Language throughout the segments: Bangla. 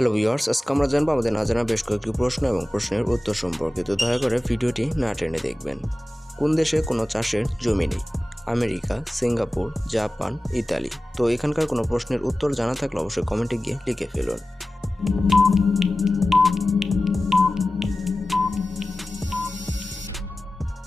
হ্যালো ভিউয়ার্স আজকে আমরা জানব আমাদের না জানা বেশ কয়েকটি প্রশ্ন এবং প্রশ্নের উত্তর সম্পর্কে। তো দয়া করে ভিডিওটি না টেনে দেখবেন। কোন দেশে কোনো চাষের জমি নেই? America, Singapore, Japan, Italy. তো এখানকার কোনো প্রশ্নের উত্তর জানা থাকলে অবশ্যই কমেন্টে গিয়ে লিখে ফেলুন।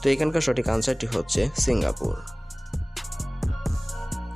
তো এখানকার সঠিক আনসারটি হচ্ছে সিঙ্গাপুর।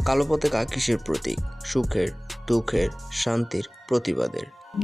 কালো পতাকা কৃষির প্রতীক? সুখের, দুঃখের, শান্তির, প্রতিবাদের। তো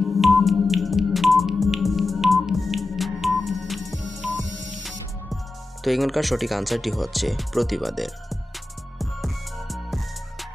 এখানকার সঠিক আনসারটি হচ্ছে প্রতিবাদের।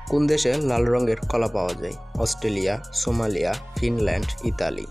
কোন দেশে লাল রঙের কলা পাওয়া যায়? Australia, Somalia, Finland, Italy.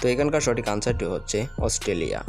তো এখানকার সঠিক আনসারটি হচ্ছে অস্ট্রেলিয়া।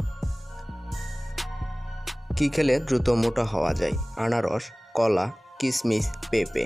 কি খেলে দ্রুত মোটা হওয়া যায়? আনারস, কলা কিশমিশ পেঁপে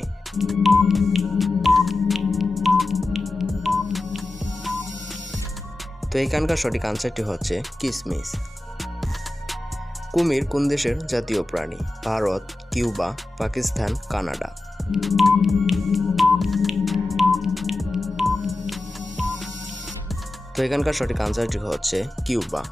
তো এখানকার সঠিক আনসারটি হচ্ছে কিশমিশ কুমির কোন দেশের জাতীয় প্রাণী? Bharat, Cuba, Pakistan, Canada. তো এখানকার সঠিক আনসারটি হচ্ছে কিউবা।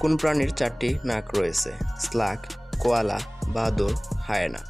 কোন প্রাণীর চারটি নাক রয়েছে? স্লাক কোয়ালা বাদুর হায়না।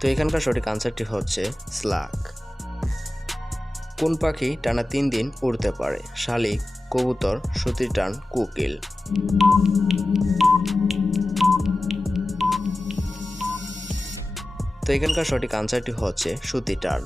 তো এখানকার সঠিক আনসারটি হচ্ছে স্লাক। কোন পাখি টানা তিন দিন উড়তে পারে? শালিক, কবুতর সুতির টান কুকিল। তো এখানকার সঠিক আনসারটি হচ্ছে সুতি টার্ন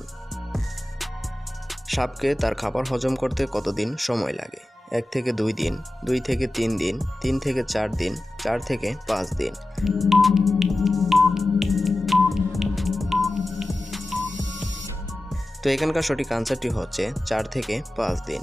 সাপকে তার খাবার হজম করতে কতদিন সময় লাগে? এক থেকে দুই দিন, দুই থেকে তিন দিন, তিন থেকে চার দিন, চার থেকে পাঁচ দিন। তো এখানকার সঠিক আনসারটি হচ্ছে চার থেকে পাঁচ দিন।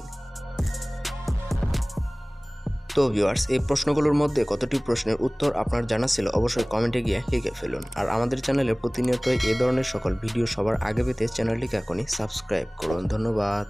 তো ভিউয়ার্স এই প্রশ্নগুলোর মধ্যে কতটি প্রশ্নের উত্তর আপনার জানা ছিল অবশ্যই কমেন্টে গিয়ে লিখে ফেলুন। আর আমাদের চ্যানেলে প্রতিনিয়তই এ ধরনের সকল ভিডিও সবার আগে পেতে চ্যানেলটিকে এখনই সাবস্ক্রাইব করুন। ধন্যবাদ।